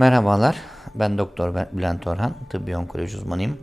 Merhabalar, ben Doktor Bülent Orhan, tıbbi onkoloji uzmanıyım.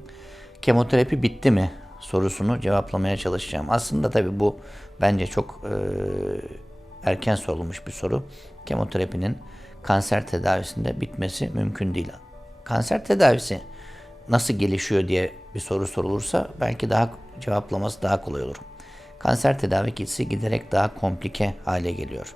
Kemoterapi bitti mi sorusunu cevaplamaya çalışacağım. Aslında tabii bu bence çok e, erken sorulmuş bir soru. Kemoterapinin kanser tedavisinde bitmesi mümkün değil. Kanser tedavisi nasıl gelişiyor diye bir soru sorulursa belki daha cevaplaması daha kolay olur. Kanser tedavi gitsi giderek daha komplike hale geliyor.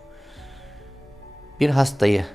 Bir hastayı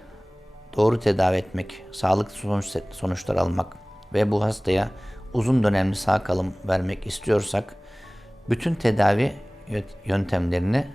doğru tedavi etmek, sağlıklı sonuç, sonuçlar almak ve bu hastaya uzun dönemli sağ kalım vermek istiyorsak bütün tedavi yöntemlerini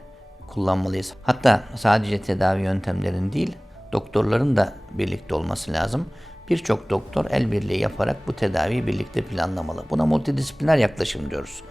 kullanmalıyız. Hatta sadece tedavi yöntemlerini değil, doktorların da birlikte olması lazım. Birçok doktor el birliği yaparak bu tedaviyi birlikte planlamalı. Buna multidisipliner yaklaşım diyoruz.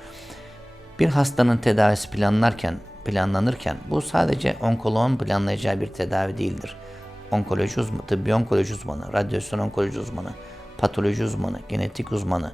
Bir hastanın tedavisi planlarken, planlanırken bu sadece onkoloğun planlayacağı bir tedavi değildir onkoloji uzmanı, tıbbi onkoloji uzmanı, radyasyon onkoloji uzmanı, patoloji uzmanı, genetik uzmanı,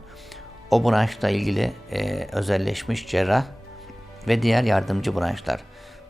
o branşla ilgili e, özelleşmiş cerrah ve diğer yardımcı branşlar.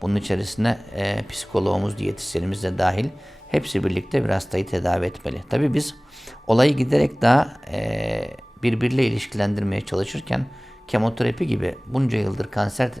Bunun içerisine e, psikoloğumuz, diyetisyenimiz de dahil hepsi birlikte bir hastayı tedavi etmeli. Tabii biz olayı giderek daha e, birbiriyle ilişkilendirmeye çalışırken kemoterapi gibi bunca yıldır kanser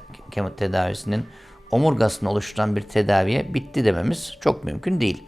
tedavisinin omurgasını oluşturan bir tedaviye bitti dememiz çok mümkün değil.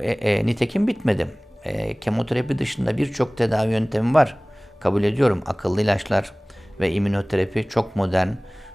E, e, nitekim bitmedi. E, kemoterapi dışında birçok tedavi yöntemi var. Kabul ediyorum akıllı ilaçlar ve immünoterapi çok modern,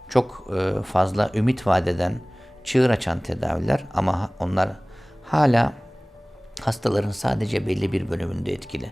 çok e, fazla ümit vadeden, çığır açan tedaviler ama onlar hala hastaların sadece belli bir bölümünde etkili.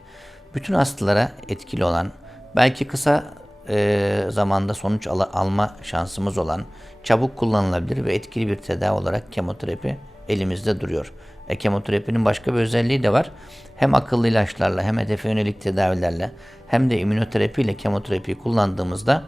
Bütün hastalara etkili olan, belki kısa e, zamanda sonuç al- alma şansımız olan, çabuk kullanılabilir ve etkili bir tedavi olarak kemoterapi elimizde duruyor. Kemoterapinin başka bir özelliği de var. Hem akıllı ilaçlarla hem hedefe yönelik tedavilerle hem de immünoterapi ile kemoterapiyi kullandığımızda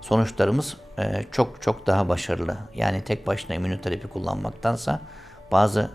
sonuçlarımız e, çok çok daha başarılı. Yani tek başına immünoterapi kullanmaktansa bazı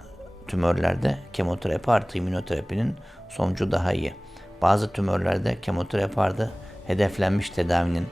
tümörlerde kemoterapi artı immünoterapinin sonucu daha iyi. Bazı tümörlerde kemoterapi artı hedeflenmiş tedavinin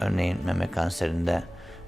örneğin meme kanserinde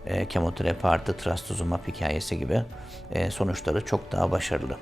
e, kemoterapi artı trastuzumab hikayesi gibi e, sonuçları çok daha başarılı.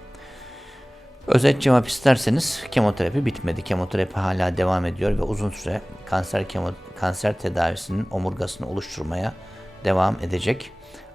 Özet cevap isterseniz kemoterapi bitmedi. Kemoterapi hala devam ediyor ve uzun süre kanser kemo, kanser tedavisinin omurgasını oluşturmaya devam edecek.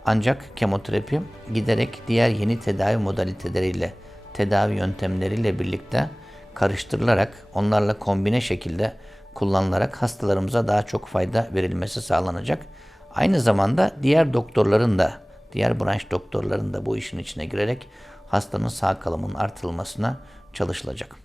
Ancak kemoterapi giderek diğer yeni tedavi modaliteleriyle, tedavi yöntemleriyle birlikte karıştırılarak, onlarla kombine şekilde kullanılarak hastalarımıza daha çok fayda verilmesi sağlanacak. Aynı zamanda diğer doktorların da, diğer branş doktorların da bu işin içine girerek hastanın sağ kalımının artırılmasına çalışılacak.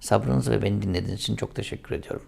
Sabrınız ve beni dinlediğiniz için çok teşekkür ediyorum.